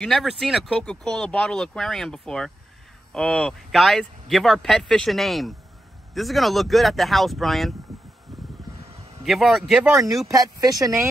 You never seen a Coca-Cola bottle aquarium before. Oh, guys, give our pet fish a name. This is gonna look good at the house, Brian. Give our give our new pet fish a name.